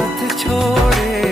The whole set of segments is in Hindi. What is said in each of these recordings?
साथ छोड़े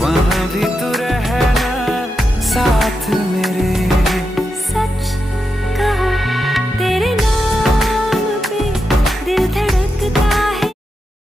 वहाँ भी तू रहना साथ मेरे।